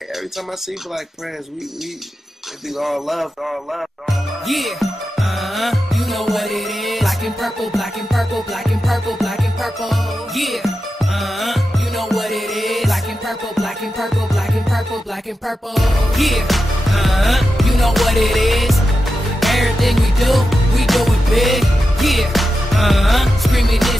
Every time I see Black Prince, we we it be all love, all love, all love. Yeah, uh huh. You know what it is. Black and purple, black and purple, black and purple, black and purple. Yeah, uh huh. You know what it is. Black and purple, black and purple, black and purple, black and purple. Yeah, uh huh. You know what it is.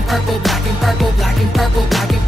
And purple, black and purple, black and purple, black and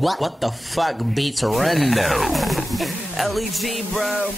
What what the fuck beats Rendo? LEG, bro.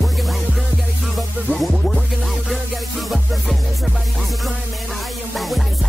Working on your girl, gotta keep up the Working on your girl, gotta keep up the fitness. Somebody is a crime, and I am a witness.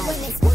Working on your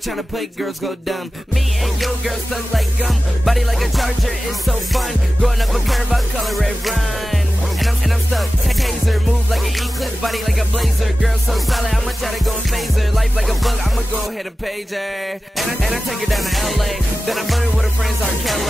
really tryna play girls go dumb. Me and your girl stuck like gum. Body like a charger, it's so fun. Going up a curve, I color red run. And I'm, and I'm stuck. Taser, move like an eclipse, body like a blazer. Girl so solid, I'ma try to go and phaser. Life like a bug, I'ma go ahead and page her. And I, and I take her down to LA. Then I her with her friends R. Kelly.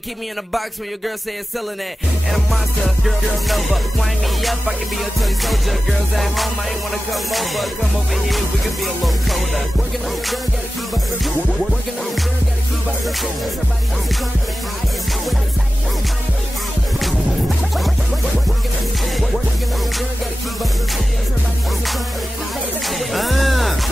Militant. Keep me in a box when your girl say it's selling it. And a monster, girl, girl Nova. Wind me up, I can be a toy soldier. Girls at home, I ain't wanna come over. Come over here, we can be a little colder. Working on your girl, gotta keep up Working on your girl, gotta keep up the fitness. Her body is a crime, and I am witness.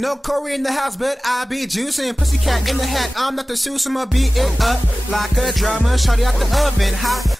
No Corey in the house, but I be juicing. Pussycat in the hat, I'm not the Seuss, I'ma beat it up like a drummer. Shorty out the oven, hot.